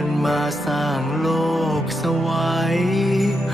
กันมาสร้างโลกสวัย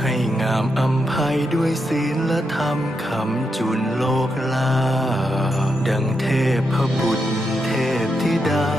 ให้งามอัมภัยด้วยศีลและธรรมคำจุนโลกลา ดังเทพพระบุตรเทพธิดา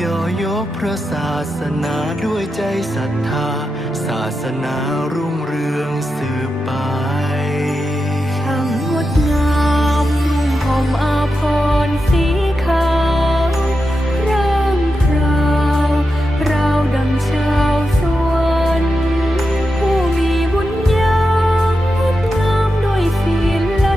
ย่อยกพระศาสนาด้วยใจศรัทธา ศาสนารุ่งเรืองสืบไปข้างงดงามรุ่งผมอาพรสี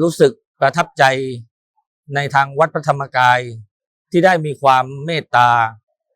รู้สึกประทับใจในทางวัดพระธรรมกายที่ได้มีความเมตตา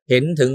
เห็นถึง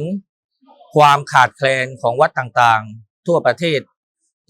ความขาดแคลนของวัดต่างๆ ทั่วประเทศ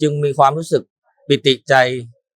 จึงมีความรู้สึกปิติใจ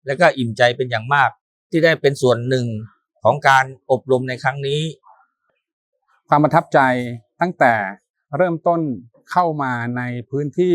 และก็อิ่มใจเป็นอย่างมาก ที่ได้เป็นส่วนหนึ่งของการอบรมในครั้งนี้ ความประทับใจตั้งแต่เริ่มต้นเข้ามาในพื้นที่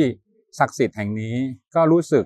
ศักดิ์สิทธิ์แห่งนี้ก็รู้สึก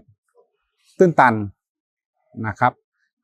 ตื้นตันนะครับ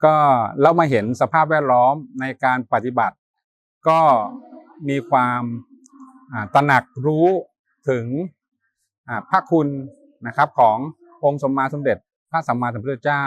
ก็แล้วมาเห็นสภาพแวดล้อมในการปฏิบัติ ก็มีความตระหนักรู้ถึงพระคุณนะครับขององค์สมมาสมเด็จพระสัมมาสัมพุทธเจ้า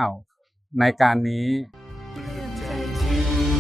ในการนี้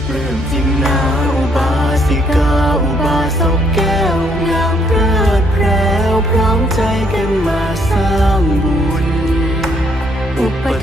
ปลื้มจริงนาอุบาสิกาอุบาสกแก้วงามเพลิดเพลวพร้อมใจกันมาสร้างบุญ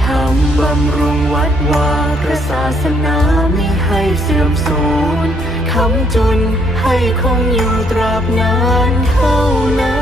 อุปถัมบำรุงวัดวาพระศาสนามิให้เสื่อมสูญคำจุนให้คงอยู่ตราบนานเท่านั้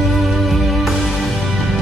น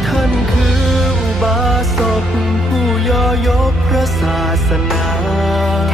ท่านคืออุบาสกผู้ย่อยกพระศาสนา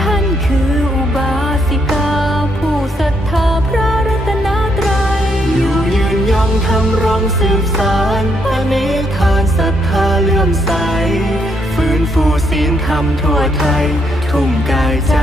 ท่านคือ สืบสารพระนิทานศรัทธาเลื่อมใส ฟื้นฟูศีลธรรมทั่วไทย ทุ่มกายใจ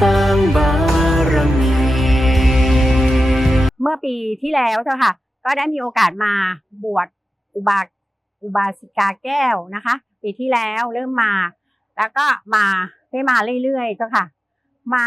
สร้างบารมี เมื่อปีที่แล้วเจ้าค่ะ ก็ได้มีโอกาสมาบวชอุบาอุบาสิกาแก้วนะคะ ปีที่แล้วเริ่มมา แล้วก็มาได้มาเรื่อยๆเจ้าค่ะ มา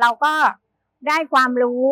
เราก็ได้ความรู้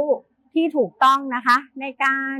ที่ถูกต้องนะคะ ในการ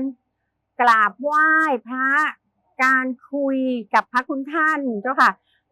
กราบไหว้พระการคุยกับพระคุณท่านเจ้าค่ะ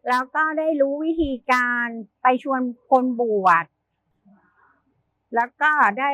แล้วก็ได้รู้วิธีการไปชวนคนบวชแล้วก็ได้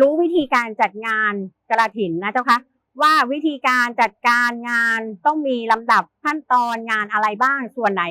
รู้วิธีการจัดงานกระถินนะเจ้าคะว่าวิธีการจัดการงานต้องมีลำดับขั้นตอนงานอะไรบ้างส่วนไหน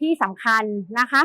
ที่สำคัญนะคะ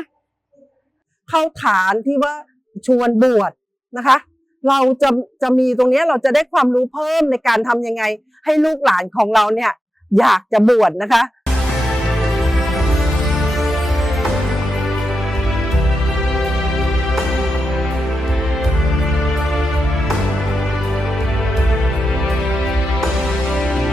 เข้าฐานที่ว่าชวนบวชนะคะ เราจะจะมีตรงนี้เราจะได้ความรู้เพิ่มในการทำยังไง ให้ลูกหลานของเราเนี่ยอยากจะบวชนะคะ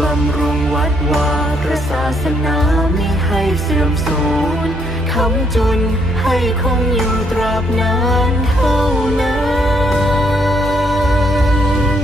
บำรุงวัดวาพระศาสนามิให้เสื่อมสูญคำจุนให้คงอยู่ตราบนานเท่านั้น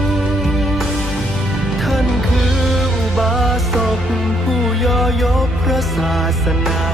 ท่านคืออุบาสกผู้ย่อยกพระศาสนา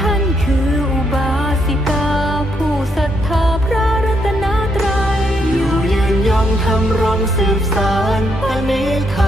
ท่านคืออุบาสิกา ผู้ศรัทธาพระรัตนตรัยอยู่ยืนยงทำรงสืบสารพระนิทานศรัทธ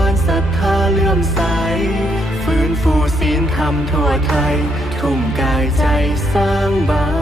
มใส ฟื้นฟูศีลธรรมทั่วไทย ทุ่มกายใจสร้างบาร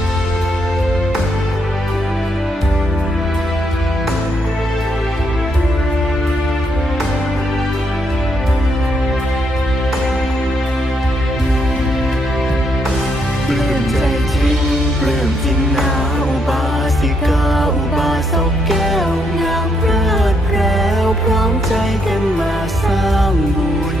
ปลื้มจินนาอุบาสิกาอุบาสกแก้วงามเพลิดเพลิวพร้อมใจกันมาสร้างบุญ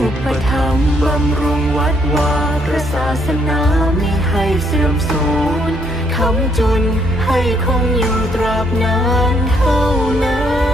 อุปถัมภ์บำรุงวัดวาพระศาสนาไม่ให้เสื่อมสูญคำจุนให้คงอยู่ตราบนานเท่านั้น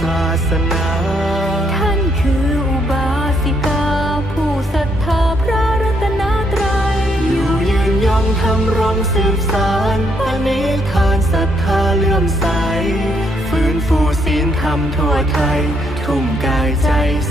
ศาสนา ท่านคืออุบาสิกา ผู้ศรัทธาพระรัตนตรัย อยู่ยืนยงทำรงสืบสารปณิธานศรัทธาเลื่อมใส ฟื้นฟูศีลธรรมทั่วไทย ทุ่มกายใจ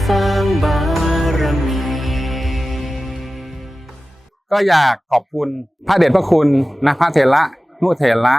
สร้างบารมี ก็อยากขอบคุณพระเดชพระคุณนะพระเถระนุเถระ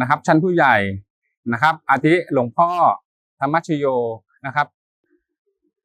นะครับ ชั้นผู้ใหญ่นะครับ อาทิหลวงพ่อ ธรรมชโยนะครับ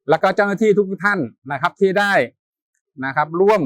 แล้วก็เจ้าหน้าที่ทุกท่านนะครับที่ได้นะครับ ร่วม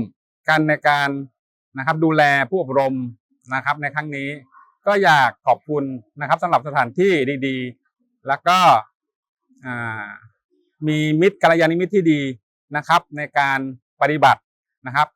กันในการนะครับดูแลผู้อบรมนะครับในครั้งนี้ ก็อยากขอบคุณนะครับสำหรับสถานที่ดีๆ แล้วก็มีมิตรกัลยาณมิตรที่ดีนะครับ ในการปฏิบัตินะครับ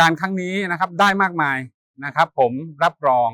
การครั้งนี้นะครับได้มากมายนะครับ ผมรับรอง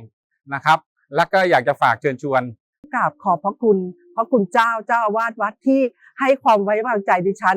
นะครับ แล้วก็อยากจะฝากเชิญชวนกราบขอบพระคุณ ระคุณเจ้าเจ้าอาวาสวัดที่ให้ความไว้วางใจดิฉัน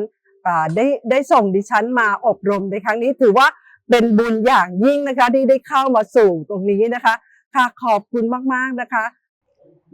ได้ได้ส่งดิฉันมาอบรมในครั้งนี้ถือว่าเป็นบุญอย่างยิ่งนะคะที่ได้เข้ามาสู่ตรงนี้นะคะค่ะขอบคุณมากๆนะคะ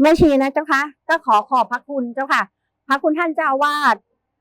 แม่ชีนะเจ้าคะก็ขอขอบพระคุณเจ้าค่ะ พระคุณท่านเจ้าวาส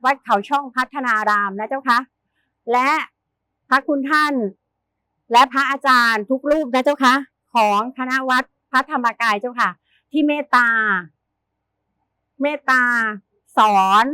วัดเขาช่องพัฒนารามนะเจ้าคะและพระคุณท่าน และพระอาจารย์ทุกรูปนะเจ้าคะของคณะวัดพระธรรมกายเจ้าค่ะ ที่เมตตา เมตตา สอน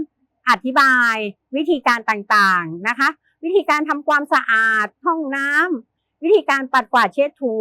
อธิบาย วิธีการต่างๆนะคะ วิธีการทำความสะอาดห้องน้ำวิธีการปัดกวาดเช็ดถู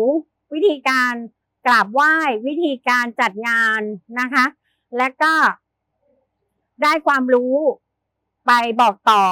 วิธีการกราบไหว้ วิธีการจัดงานนะคะ และก็ได้ความรู้ไปบอกต่อ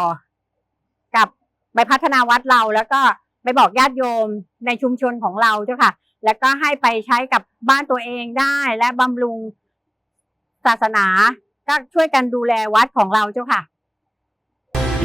กับไปพัฒนาวัดเราแล้วก็ไปบอกญาติโยมในชุมชนของเราเจ้าค่ะ แล้วก็ให้ไปใช้กับบ้านตัวเองได้และบำรุง ศาสนาก็ช่วยกันดูแลวัดของเราเจ้าค่ะ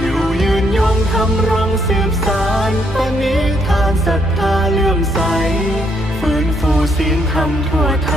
อยู่ยืนยงทำรงสืบสารปณิธานศรัทธาเลื่อมใส ฟื้นฟูศีลธรรมทั่วไทย